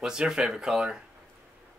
What's your favorite color?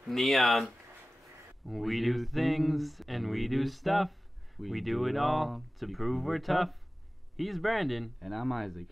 Neon. We do things and we do stuff. We do it all to prove we're tough. He's Brandon. And I'm Isaac.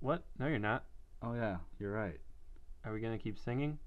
What? No, you're not. Oh yeah, you're right. Are we gonna keep singing?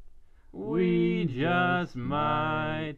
We just might.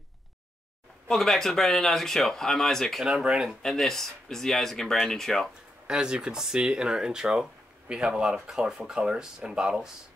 Welcome back to the Brandon and Isaac Show. I'm Isaac. And I'm Brandon. And this is the Isaac and Brandon Show. As you can see in our intro, we have a lot of colorful colors and bottles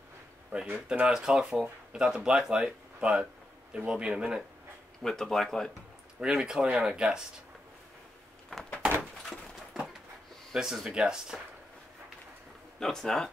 right here. They're not as colorful without the black light, but it will be in a minute. With the black light. We're gonna be coloring on a guest. This is the guest. No, it's not.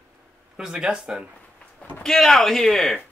Who's the guest then? Get out here!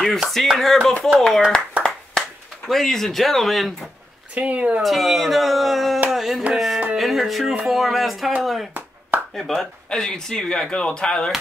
You've seen her before. Ladies and gentlemen, Tina! Tina in her in her true form as Tyler. Hey, bud. As you can see, we got good old Tyler,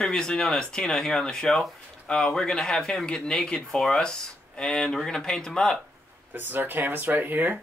previously known as Tina, here on the show. Uh, we're gonna have him get naked for us, and we're gonna paint him up. This is our canvas right here.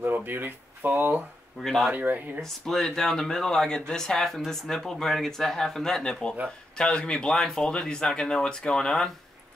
Little beautiful We're gonna body right here. split it down the middle. I get this half and this nipple. Brandon gets that half and that nipple. Yep. Tyler's gonna be blindfolded. He's not gonna know what's going on.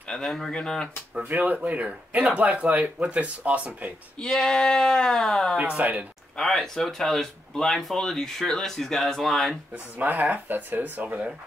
And then we're gonna Reveal it later. In Yeah. the black light with this awesome paint. yeah. Be excited. All right, so Tyler's blindfolded. He's shirtless. He's got his line, This is my half. That's his over there.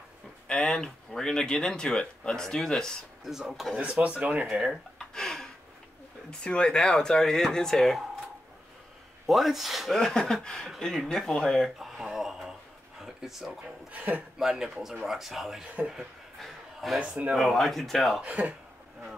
And we're gonna get into it. Let's All right. do this. This is so cold. Is this supposed to go in your hair? It's too late now. It's already in his hair. What? in your nipple hair. Oh, it's so cold. my nipples are rock solid. nice to know. Oh, I can tell. Oh,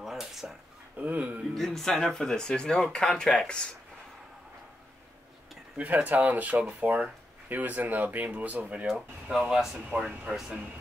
why not sign? Ooh. You didn't sign up for this. There's no contracts. We've had Tyler on the show before. He was in the Bean Boozled video. The less important person,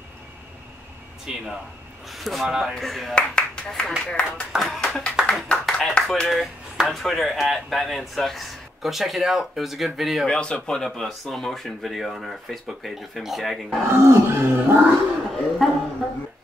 Tina. Come on out here, Tina. That's not true. At Twitter, on Twitter at Batman Sucks. Go check it out. It was a good video. We also put up a slow motion video on our Facebook page of him gagging.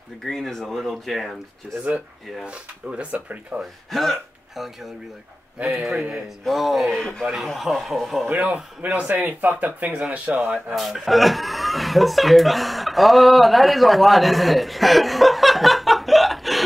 the green is a little jammed. Just, Is it? Yeah. Ooh, that's a pretty color. Helen Keller be like, Hey, looking hey, nice. hey. Whoa. Hey, buddy. Oh, We don't we don't say any fucked up things on the show. I- Uh, that scared me. Oh, that is a lot, isn't it?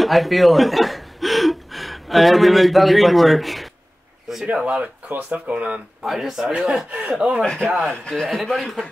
I feel it. I had to Put you in make the green button. work. so you got a lot of cool stuff going on. on I just side. realized- oh my god. Did anybody put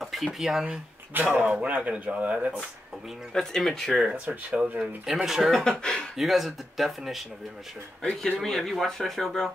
a pee pee on me? No, we're not gonna draw that. That's A wiener? That's immature. that's for children. Immature? You guys are the definition of immature. Are you kidding me? Have you watched our show, bro?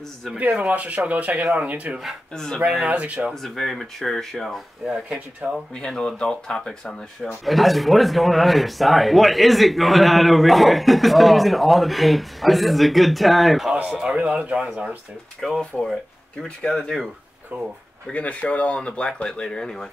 This is a If you haven't watched the show, go check it out on YouTube. This is the a Brandon very, Isaac show. This is a very mature show. Yeah, can't you tell? We handle adult topics on this show. Isaac, what is going on on your side? What is it going on over oh, here? Oh. using all the paint. this is a good time. Oh, so are we allowed to draw on his arms too? Go for it. Do what you gotta do. Cool. We're gonna show it all in the blacklight later anyway.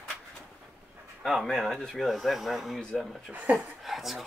Oh man, I just realized I have not used that much of That's cold.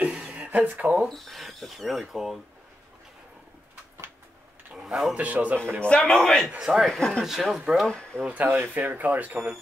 That's cold? That's really cold. I hope this shows up pretty well. Stop moving! Sorry, give me the chills, bro. Little Tyler, your favorite color's coming.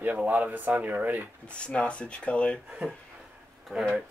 You have a lot of this on you already. It's sausage color. Alright.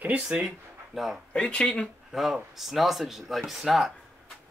Can you see? No. Are you cheating? No. Snossage, like snot.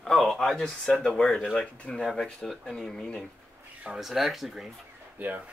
Oh, I just said the word. It like it didn't have extra any meaning. Oh, is it actually green? Yeah.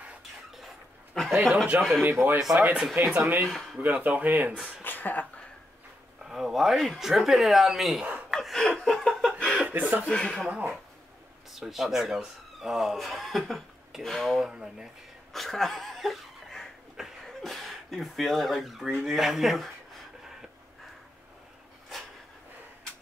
Hey, don't jump at me, boy. If I get some paint on me, we're gonna throw hands. Oh, why are you dripping it on me? This stuff doesn't come out. That's what Oh, there it goes. Oh, get it all over my neck. you feel it like breathing on you?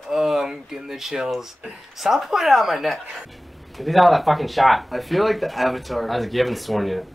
Oh, I'm getting the chills. Stop putting it on my neck. Get these out of that fucking shot. I feel like the avatar. Isaac, you haven't sworn yet.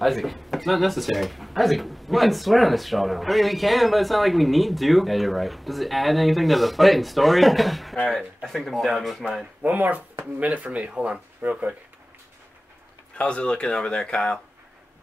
Isaac. it's not necessary. Isaac, we can swear on this show now. I mean, we can, but it's not like we need to. Yeah, you're right. Does it add anything to the fucking story? Alright, I think I'm done with mine. One more minute for me. Hold on, real quick. How's it looking over there, Kyle?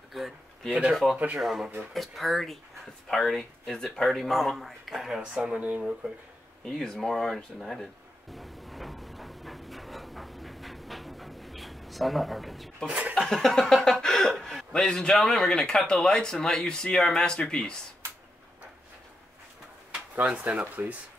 Good. Beautiful. Put your, put your arm up real quick. It's purdy. It's party. Is it party, mama? Oh mama? my I gotta sign my name real quick. You used more orange than I did. Sign my armpits. Ladies and gentlemen, we're gonna cut the lights and let you see our masterpiece. Go ahead and stand up, please.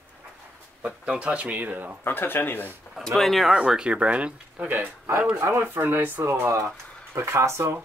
But don't touch me either, though. Don't touch anything. No. Your artwork here, Brandon. Okay, I would. I went for a nice little uh, Picasso.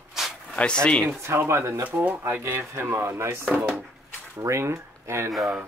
I As see. you can tell by the nipple, I gave him a nice little ring and uh,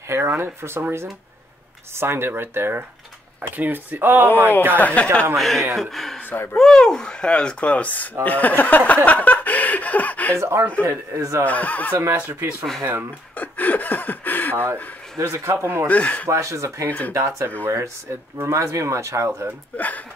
hair on it for some reason. Signed it right there. I can even see. Oh, Oh. my god! I just got on my hand. Sorry, bro. Woo! That was close. Uh, his armpit is uh, it's a masterpiece from him. Uh, there's a couple more splashes of paint and dots everywhere. It's, it reminds me of my childhood.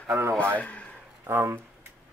I don't know why. Um,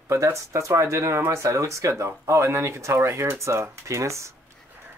but that's that's why I did it on my side. It looks good though. Oh, and then you can tell right here it's a penis.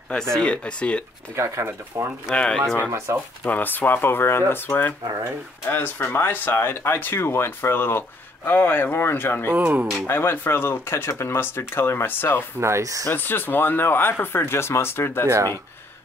I see it. I see it. It got kind of deformed. All right, reminds you me want- of myself. You want to swap over on Yep. this way? All right. As for my side, I too went for a little. Oh, I have orange on me. Ooh, I went for a little ketchup and mustard color myself. nice. It's just one though. I prefer just mustard. That's Yeah. me.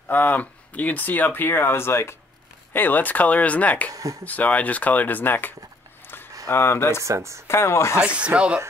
Um, you can see up here. I was like, "Hey, let's color his neck." so I just colored his neck. Um, Makes sense. kind of what. I smell the.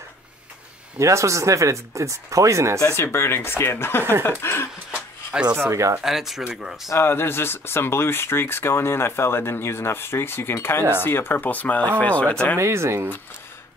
You're not supposed to sniff it. It's it's poisonous. That's your burning skin. I What else do we got? And it's really gross. uh, there's just some blue streaks going in. I felt I didn't use enough streaks. You can kind of Yeah. see a purple smiley face oh, right that's there. amazing.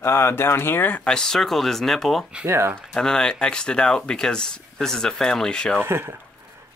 Uh, down here, I circled his nipple, Yeah. and then I X'd it out because this is a family show.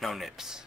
No nips.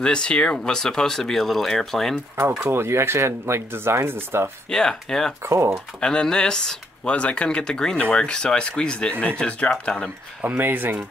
this here was supposed to be a little airplane. Oh, cool. You actually had like designs and stuff. Yeah, yeah. Cool. And then this was I couldn't get the green to work, so I squeezed it and it just dropped on him. Amazing.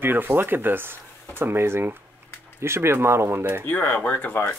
Beautiful. Look at this. It's amazing. You should be a model one day. You are a work of art.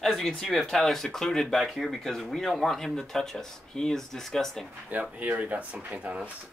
As you can see, we have Tyler secluded back here because we don't want him to touch us. He is disgusting. Yep, he already got some paint on us.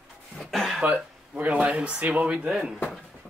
but we're gonna let him see what we did.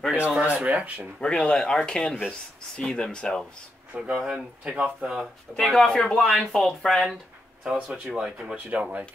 We're His gonna first let, reaction. we're gonna let our canvas see themselves. So go ahead and take off the. the Take blindfold. off your blindfold, friend. Tell us what you like and what you don't like.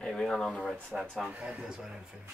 Hey, we don't own the rights to that song. That's why I didn't finish.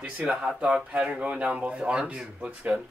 Do you see the hot dog pattern going down both I- the I arms? do. Looks good.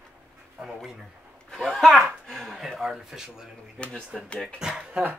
I'm a wiener. Ha! An artificial living wiener. You're just a dick. That's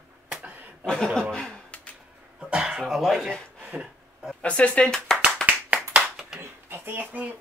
a good one. So- I like it. Assistant. Excuse me.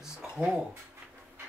This is cool.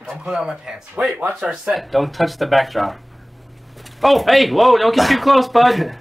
Don't put on my pants. though. Wait, watch our set. Don't touch the backdrop. Oh, hey, whoa! Don't get too close, bud.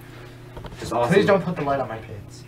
Awesome. Please don't put the light on my pants.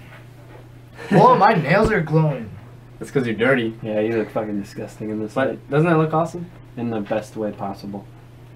Whoa, my nails are glowing. That's because you're dirty. Yeah, you look fucking disgusting in this light. Doesn't that look awesome? In the best way possible.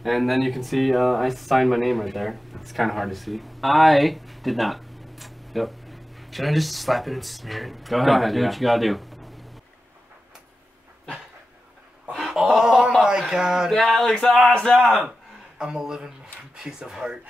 And then you can see uh, I signed my name right there. It's kind of hard to see. I did not. Yep. Can I just slap it and smear it? Go ahead, Go ahead, do yeah. what you gotta do. Oh my god. That looks awesome. I'm a living piece of art.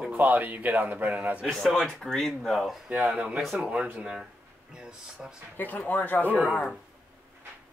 The quality you get on the bread and eyes. There's so much green though. Yeah, I know. Mix some orange in there. Yeah, slap some. Get some orange off your arm.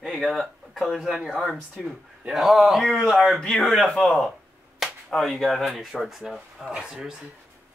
Hey, you got colors on your arms too. Yeah. Oh, You are beautiful. Oh, you got it on your shorts now. oh seriously?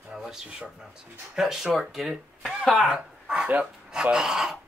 Oh, no, life's too short now too. Cut short, get it? Yep. But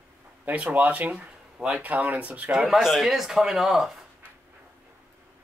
thanks for watching. Like, comment, and subscribe. Dude, my So- skin is coming off.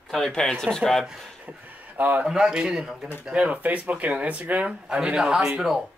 Tell your parents subscribe. Uh, I'm not we, kidding. I'm gonna die. We have a Facebook and an Instagram. I'm in Everything the will hospital.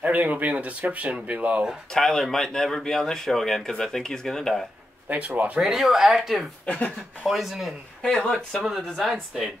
Be, everything will be in the description below. Tyler might never be on this show again because I think he's gonna die. Thanks for watching. Radioactive poisoning. hey, look, some of the design stayed.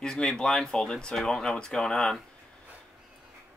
He's gonna be blindfolded, so he won't know what's going on.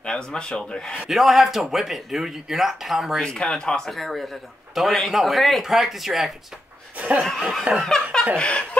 That was my shoulder. You don't have to whip it, dude. You- You're not Tom Brady. Just kind of toss it. Okay, we gotta go. Don't Three. no Okay. wait. Practice your accuracy.